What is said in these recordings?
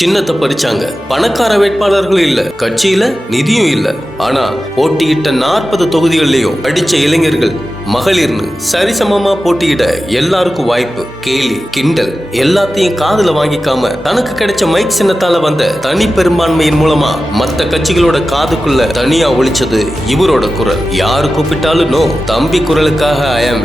சின்னத்தை பறிச்சாங்க பணக்கார வேட்பாளர்கள் இல்ல. கட்சியில நிதியும் இல்ல. ஆனா போட்டியிட்ட நாற்பது தொகுதிகளிலையும் படிச்ச இளைஞர்கள் மகளிர்னு சரிசமமா போட்டியிட எல்லாருக்கும் வாய்ப்பு. கேலி கிண்டல் எல்லாத்தையும் காதுல வாங்கிக்காம தனக்கு கிடைச்ச மைக் சின்னத்தால வந்த தனி பெரும்பான்மையின் மூலமா மத்த கட்சிகளோட காதுக்குள்ள தனியா ஒழிச்சது இவரோட குரல். யாரு கூப்பிட்டாலும் நோ தம்பி குரலுக்காக ஐ ஆம்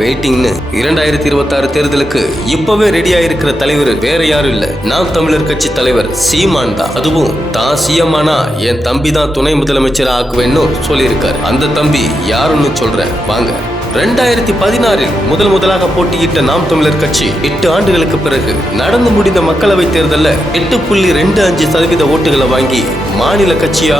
வெயிட்டிங்னு இரண்டாயிரத்தி இருபத்தி ஆறு தேர்தலுக்கு இப்பவே ரெடியா இருக்கிற தலைவர் வேற யாரும் இல்ல. நாம் தமிழர் கட்சி தலைவர் சீமான் தான் அதுவும் தான் சிஎம்மானா என் தம்பி தான் துணை முதலமைச்சர் ஆக்குவேன்னு சொல்லியிருக்காரு. அந்த தம்பி யாருன்னு சொல்றேன். வாங்க. ரெண்டாயிரத்தி பதினாறில் முதல் முதலாக போட்டியிட்ட நாம் தமிழர் கட்சி எட்டு ஆண்டுகளுக்கு பிறகு நடந்து முடிந்த மக்களவை தேர்தலில் எட்டு புள்ளி ரெண்டு அஞ்சு சதவீத ஓட்டுகளை வாங்கி மாநில கட்சியா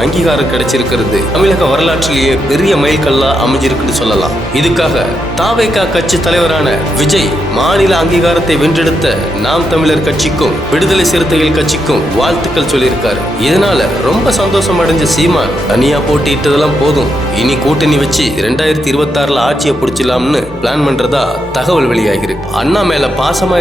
அங்கீகாரம் கிடைச்சிருக்கிறது. தமிழக வரலாற்றிலேயே பெரிய மைல்கல்லா அமைஞ்சிருக்குன்னு சொல்லலாம். இதுக்காக தாவேகா கட்சி தலைவரான விஜய் மாநில அங்கீகாரத்தை வென்றெடுத்த நாம் தமிழர் கட்சிக்கும் விடுதலை சிறுத்தைகள் கட்சிக்கும் வாழ்த்துக்கள் சொல்லியிருக்காரு. இதனால ரொம்ப சந்தோஷம் அடைஞ்ச சீமான் தனியா போட்டியிட்டதெல்லாம் போதும். இனி கூட்டணி வச்சு ரெண்டாயிரத்தி இருபத்தி ஆறுல ஆட்சியை பிடிச்சலாம்னு பிளான் பண்றதா தகவல் வெளியாகிருக்கு அண்ணா மேல பாசமா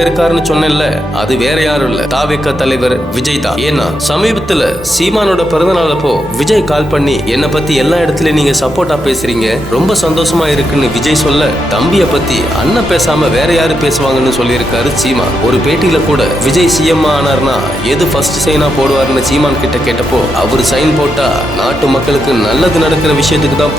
இருக்காருன்னு சொன்னேன்ல அது வேற யாரும் இல்ல. தாவேக்கா தலைவர் விஜய் தான். ஏன்னா சமீபத்துல சீமானோட பிறந்தநாள் அப்போ விஜய் கால் பண்ணி என்னை பத்தி எல்லா இடத்துலயும் நீங்க சப்போர்ட்டா பேசுறீங்க. ரொம்ப சந்தோஷமா இருக்குன்னு விஜய் சொல்ல தம்பிய பத்தி அண்ணன் பேசாம வேற யாரு பேசுவாங்கன்னு சொல்லியிருக்காரு சீமா. ஒரு பேட்டியில கூட விஜய் சிஎம் ஆனார்னா எது ஃபர்ஸ்ட் சைனா போடுவாருன்னு சீமான் கிட்ட கேட்டப்போ அவர் சைன் போட்டா நாட்டு மக்களுக்கு நல்லது நடக்கிற விஷயத்துக்கு தான்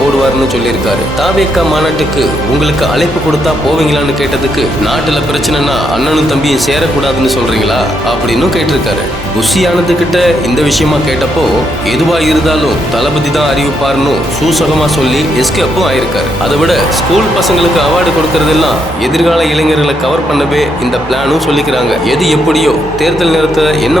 போடுவாருன்னு சொல்லியிருக்காரு. தாவேக்கா மாநாட்டுக்கு உங்களுக்கு அழைப்பு கொடுத்தா போவீங்களான்னு கேட்டதுக்கு நாட்டில் பிரச்சனைனா அண்ணனும் தம்பியும் சேரக்கூடாதுன்னு சொல்றீங்களா? அப்படின்னு கேட்டிருக்காரு. புஷி ஆனது கிட்ட இந்த விஷயமா கேட்டப்போ எதுவா இருந்தாலும் தளபதி தான் அறிவிப்பாருன்னு சூசகமா சொல்லி எஸ்கேப்பும் ஆயிருக்காரு. அதை விட ஸ்கூல் பசங்களுக்கு அவார்டு கொடுக்கறதெல்லாம் எதிர்கால இளைஞர்களை கவர் பண்ணவே இந்த பிளானும் சொல்லிக்கிறாங்க. எது எப்படியோ தேர்தல் நேரத்தில் என்ன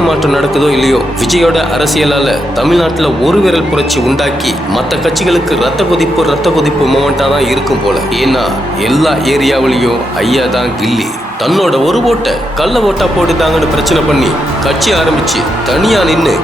மாற்றம் நடக்குதோ இல்லையோ விஜயோட அரசியலால தமிழ்நாட்டில் ஒரு விரல் புரட்சி உண்டாக்கி மற்ற கட்சிகளுக்கு ரத்த கொதிப்பு ரத்த கொதிப்பு மூமெண்ட்டாக தான் இருக்கும் போல. ஏன்னா எல்லா ஏரியாவிலையும் ஐயா தான் கில்லி. தன்னோட ஒரு ஓட்டை கள்ள ஓட்டா போட்டுட்டாங்கன்னு பிரச்சனை பண்ணி கட்சி ஆரம்பிச்சு தனியா நின்று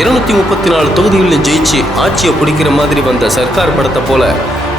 இருநூத்தி முப்பத்தி நாலு தொகுதிகளில் ஜெயிச்சு ஆட்சியை பிடிக்கிற மாதிரி வந்த சர்க்கார் படத்தை போல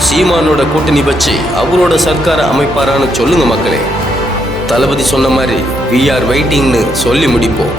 சீமானோட கூட்டணி வச்சு அவரோட சர்க்காரை அமைப்பாரான்னு சொல்லுங்க மக்களே. தளபதி சொன்ன மாதிரி வி ஆர் வெயிட்டிங்னு சொல்லி முடிப்போம்.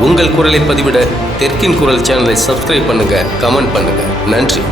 உங்கள் குரலை பதிவிட தெற்கின் குரல் சேனலை சப்ஸ்கிரைப் பண்ணுங்க கமெண்ட் பண்ணுங்க. நன்றி.